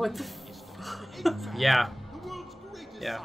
What the? Yeah. Yeah.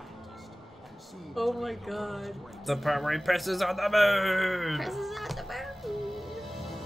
Oh my god. The part where he presses on the moon. Presses on the moon.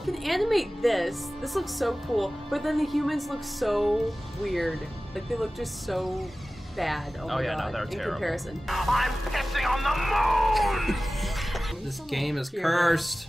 You can animate this. This looks so cool, but then the humans look so weird. Like they look just so bad. Oh, Oh, my yeah, no, god. they're in terrible. comparison. I'm pissing on the moon! This game is cursed.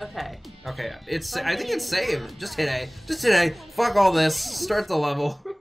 Okay. Okay, it's. I think it's saved. Just hit A. Just hit A. Fuck all this. Start the level.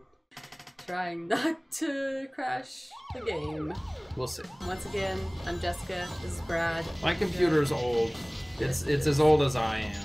Trying not to crash the game. We'll see. Once again, I'm Jessica. This is Brad. My computer's old. It's it's as old as I am.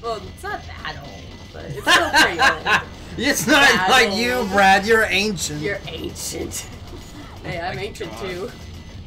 Well, it's not that old, but it's still pretty old. It's not Bad like old. you, Brad. You're ancient. You're ancient. hey, I'm ancient God. too.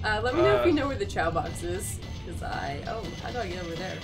Uh, let me know if Uh, you know where the chao box is. Cause I oh, how do I get over there?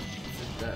Uh,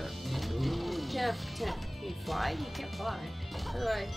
can't, can't can you fly? You can't fly. How do I?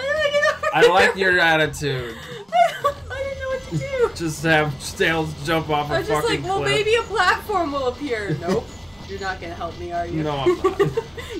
How do I get over I there? like your attitude. I didn't know what to do. Just have tails jump off a I was just fucking like, well, cliff. maybe a platform will appear. Nope. You're not gonna help me, are you? No, I'm not.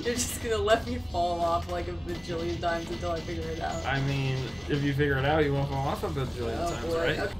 You're just gonna let me fall off like a bajillion times until I figure it out. I mean, if you figure it out, you won't fall off a bajillion oh times, boy. right? Okay.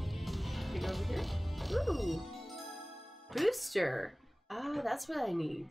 You go over here. Ooh. Booster. Ah, that's what I need.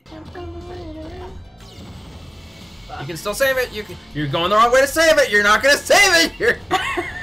You can still save it. You can, you're going the wrong way to save it. You're not gonna save it. You're.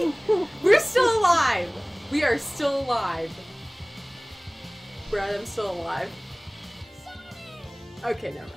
We're still alive. We are still alive. Brad, I'm still alive. Okay, never mind.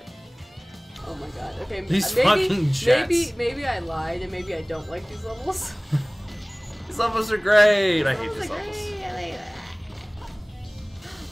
Oh my god. Okay, These maybe, fucking jets. maybe maybe I lied and maybe I don't like these levels. These levels are great. I hate these levels. great, I like that.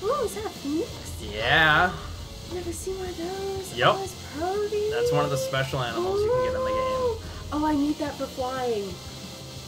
Ooh, is that a phoenix? Yeah, Never seen one of those. Yep. Oh, it's that's one of the special animals you can get in the game. Oh, oh, I need that for flying.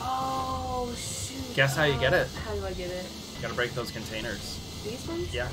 Oh shoot. Guess how you get it. How do I get it? You gotta break those containers. These ones? Yeah.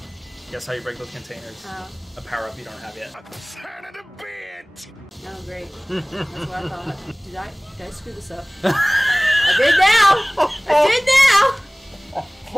Guess how you break those containers? How? A power up you don't have yet. Son of a bitch! Oh, great. That's what I thought. Did I? Did I screw this up? I did now. I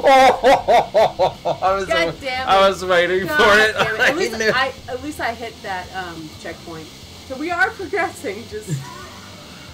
I was, God damn it. I was waiting now. for God it. damn I At least. I, at least I hit that um, checkpoint. So we are progressing. Just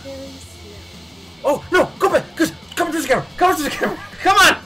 very slow. Oh no! Go back! Cause come to the camera! Come to the camera! Come on!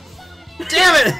Damn it!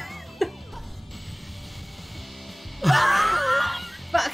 Fuck.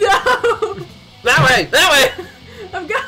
No. That way! That way! I'm going.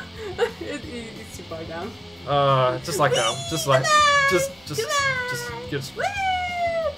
It, it's too far down. Uh, just like that. Just like, just, just, just, just. Woo!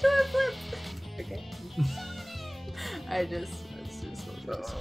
Do a flip. Okay. I just. It's just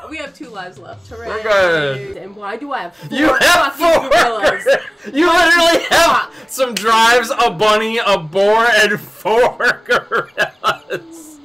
Oh, we have two lives left. Hooray. We're good. And why do I have four You have four. gorillas? You literally have some drives, a bunny, a boar, and four gorillas.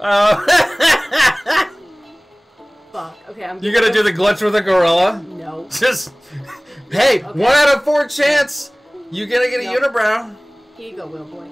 Uh, Fuck. Okay, I'm. you gonna do the glitch with a gorilla? No. Just, hey, Okay. one out of four chance. You gonna get a Nope. unibrow. Here you go, Will Boy.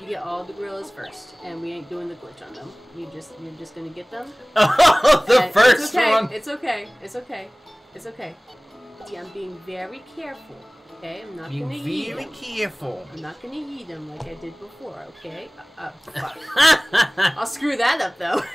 You get all the gorillas first, and we ain't doing the glitch on them. You just, you're just gonna get them. Oh, the And first it's okay. one. It's okay. It's okay. It's okay. See, I'm being very careful. Okay, I'm not Be gonna eat very them. careful. I'm not gonna eat them like I did before. Okay. Uh, uh, fuck. I'll screw that up though.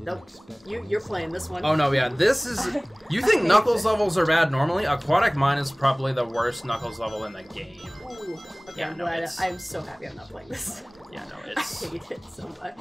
nope. You, you're playing this one. oh no, yeah, this is. You think Knuckles levels are bad normally? Aquatic Mine is probably the worst Knuckles level in the game. Ooh. Okay, Yeah, I'm no, glad. it's- I'm so happy I'm not playing this. Yeah, no, it's I it's. hate it so much.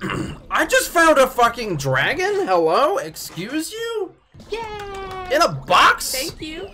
I just found a fucking dragon. Hello, excuse you? Yay! In a box? Thank you.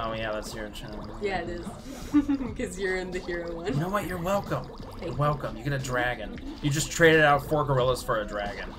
Oh yeah, that's your channel. Yeah, it is. Because you're in the hero one. You know what? You're welcome. You're welcome. You get a dragon. You just traded out four gorillas for a dragon.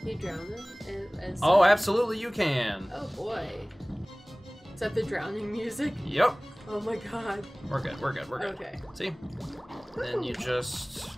Can you drown them? As, Oh, absolutely, you can. Oh boy. Is that the drowning music? Yep. Oh my god. We're good. We're good. We're good. Okay. See? Then you just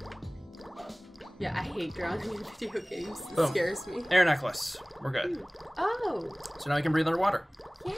Yeah, I hate drowning in video games. It Boom. scares me. air necklace. We're good. Oh. So now we can breathe underwater. Yeah.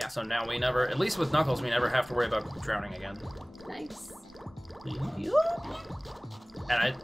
Yeah. So now we never, at least with Knuckles, we never have to worry about drowning again. Nice. And I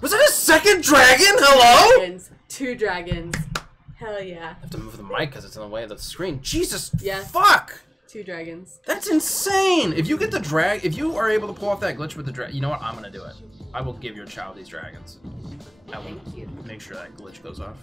was it a second dragon? Hello? Dragons. Two dragons. Hell yeah. I have to move the mic because it's in the way of the screen. Jesus. Yeah. Fuck. Two dragons. That's insane! If you get the drag, if you are able to pull off that glitch with the drag, you know what? I'm gonna do it. I will give your child these dragons. I will Thank you. make sure that glitch goes off.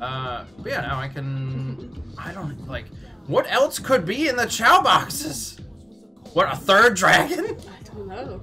Uh, but yeah, now I can. I don't like. What else could be in the chao boxes? What a third dragon? I don't know.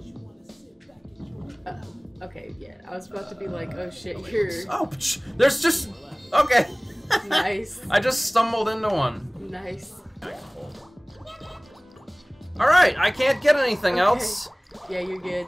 Uh, okay, yeah. I was about to be like, oh shit, you're Oh, psh, there's just okay. nice. I just stumbled into one. Nice. All right, I can't get anything Okay. else. Yeah, you're good.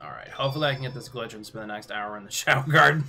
All right, hopefully I can get this glitch and spend the next hour in the chao garden.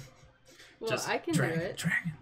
Well, Just I can dragon, do it. Dragon,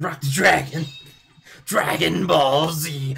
rock the dragon, Dragon Ball Z.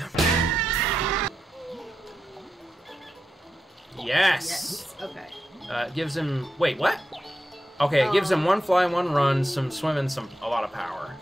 Yes. Yes. Okay. Uh, gives him. Wait, what? Okay, it gives him one fly, one run, some swim, and some a lot of power.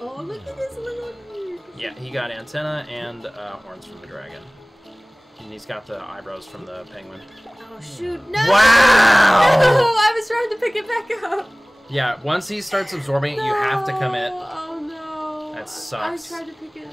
Oh, look at this little dude. Yeah, he got antenna and uh, horns from the dragon, and he's got the eyebrows from the penguin. Oh shoot! No! Wow! No! I was trying to pick it back up. Yeah, once he starts absorbing it, you have to commit. Oh no! That sucks. I sucks. tried to pick it.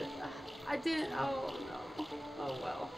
I didn't. Oh no! Oh well.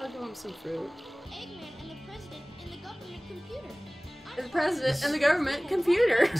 I'll give him some fruit. Eggman and the president and the government computer. I'm The president and the government computer.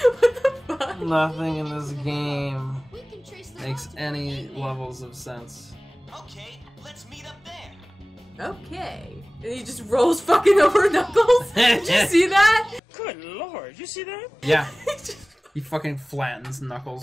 what the fuck? Nothing in this game We can trace the makes any levels of sense. Okay, let's meet up there. Okay. And he just rolls fucking over Knuckles. Did you see that? Good lord, you see that? Yeah, He just- he fucking flattens Knuckles.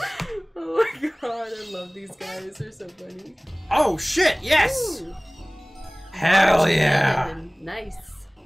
oh my god, I love these guys. They're so funny. Oh shit! Yes! Ooh. Hell March yeah! Nice.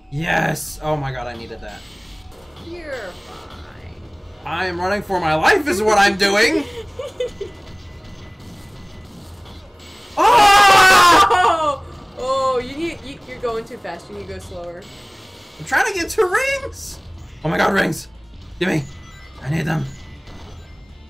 Yes! Oh my god, I needed that. You're fine. I am running for my life, is what I'm doing. Oh! Oh, you need. You, you're going too fast. You need to go slower. I'm trying to get to rings. Oh my god, rings! Give me. I need them.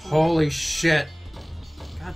Holy shit! God.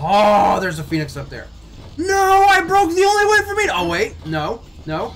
Oh, there's a phoenix up there. No, I broke the only way for me. To- oh wait, no, no.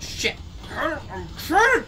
Shit. I'm trying.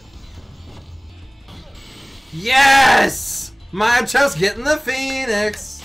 Yes! My chest getting the phoenix.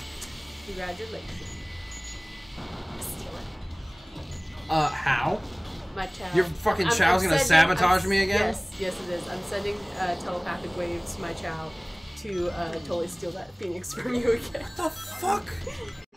Congratulations. Uh, how? My chao. Your fucking I'm, chao's gonna sabotage I'm, me again? Yes, yes it is. I'm sending uh, telepathic waves to my chao to uh, totally steal that phoenix from you again. What the fuck?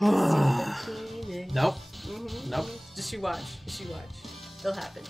nope. Mm -hmm. Nope. Just you watch. Just you watch. It'll happen.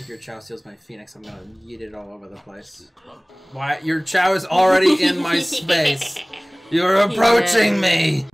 If your chao steals my phoenix, I'm gonna yeet it all over the place. Why? Your chao is already in my space. You're approaching yeah. me.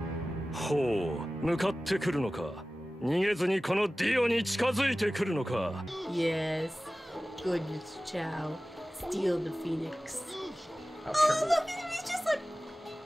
ほう、向かってくるのか。逃げずにこのディオに近づいてくるのか Yes, goodness, Chao. Steal the Phoenix. Oh, look at him—he's just like,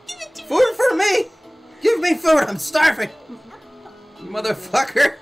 give it to Food for me! Give me food, I'm starving! Motherfucker!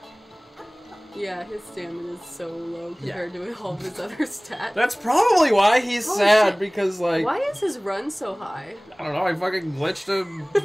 Yeah, his stamina is so low compared yeah. to all of his other stats. That's probably why he's Holy sad shit. because like why is his run so high? I don't know. I fucking glitched a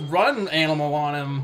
run animal on him.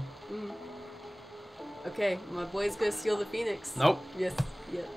Okay, my boy's gonna steal the phoenix. Nope. Yes, yep.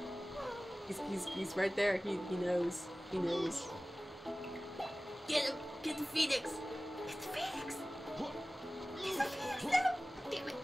He's, he's, he's right there. He, he knows. He knows. Get him! Get the phoenix! Get the phoenix! Get the phoenix! No! Damn it!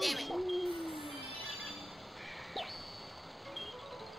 Damn it!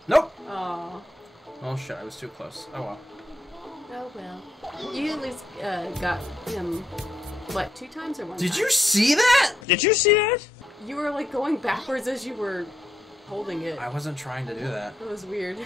Nope. Aw. Oh shit! I was too close. Oh well. Oh well. You at least uh, got him, what, two times or one Did time? you see that? Did you see that? You were like going backwards as you were holding it. I wasn't trying to do that. That was weird.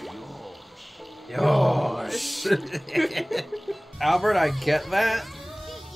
Yosh. Albert, I get that.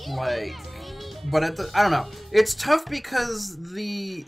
Like, but at the I don't know. It's tough because the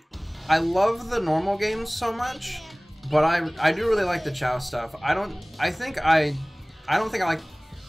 I love the normal games so much, but I I do really like the Chao stuff. I don't. I think I I don't think I like.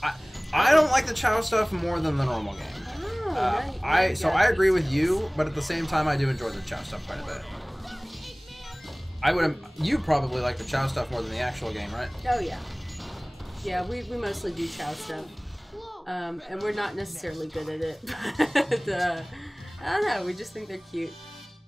I, I don't like the Chao stuff more than the normal game. Uh, right, I so. I agree with you, but at the same time, I do enjoy the Chao stuff quite a bit. I would. You probably like the Chao stuff more than the actual game, right? Oh yeah. Yeah, we, we mostly do chao stuff. Um, and we're not necessarily good at it. but, uh, I don't know, we just think they're cute.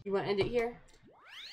You want to end it here?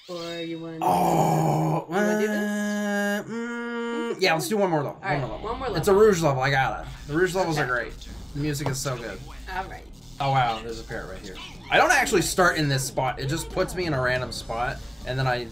Or you want Oh, You wanna do this? uh, mm, yeah. Let's do one more level. Alright, one more level. one more level. It's a. Rouge level. I got it. The Rouge levels are great. The music is so good. Alright. Oh wow, there's a parrot right here. I don't actually start in this spot. It just puts me in a random spot, and then I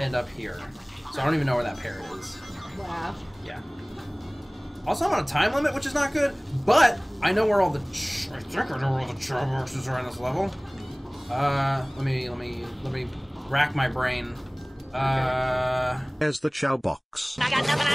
end up here. So I don't even know where that parrot is. Wow. Yeah. Also, I'm on a time limit, which is not good, but I know where all the ch I think I know where all the chao boxes are in this level. Uh, let me let me let me rack my brain. Uh, There's the chao box.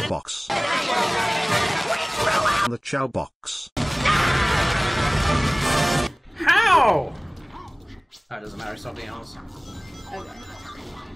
Box. The chao box. How? Oh, it doesn't matter. Something else. Okay.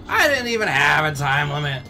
I didn't even have a time limit.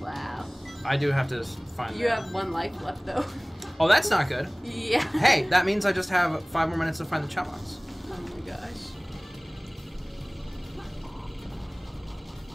Wow. I do have to find. You that. have one life left though. Oh, that's not good. yeah. Hey, that means I just have five more minutes to find the chao box. Oh my gosh.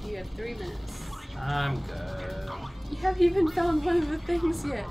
You have three minutes. I'm good. You haven't even found one of the things yet.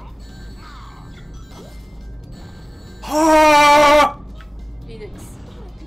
Ah!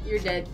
You're dead.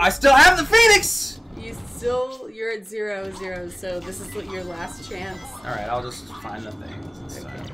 I still have the phoenix. you still you're at zero zero, so this is your last chance. All right, I'll just find the things instead.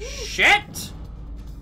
Shit!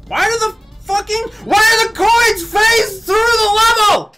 Why do the fucking why do the coins phased through the level?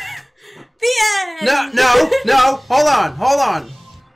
The end. No, no, no. Hold on, hold on.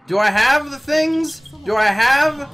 Do I have the things? Do I have?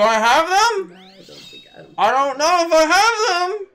I don't. Do I have them? No, I don't think. I don't. I don't know if I have them.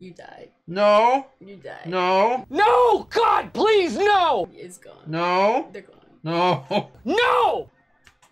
You died. No, You died. no, No! God, please, no! It's gone. no, They're gone. no, No!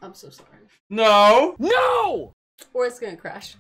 I'm so sorry. no. No! Or it's gonna crash.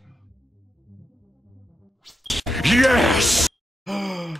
Yes!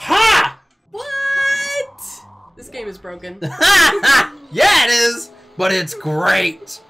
Ha! What? This game is broken. yeah, it is, but it's great.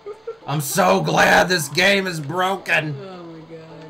I'm so glad this game is broken. oh my god.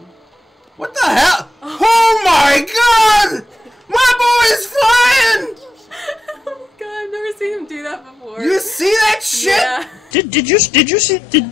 What the hell? Oh my god! My boy is flying! oh my god, I've never seen him do that before. You see that shit? Yeah. Did, did you did you see did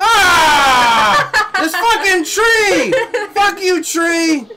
Ah! this fucking tree! Fuck you, tree!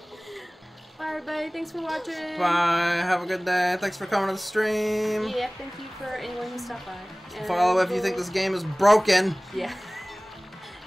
Bye everybody, thanks for watching. Bye. Have a good day. Thanks for coming to the stream. Yeah, thank you for anyone who stopped by. And Follow if you think this game is broken. Yeah.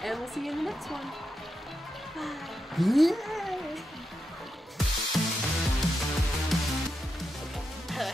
And we'll see you in the next one.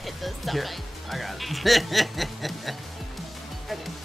Hit the Here, I got it.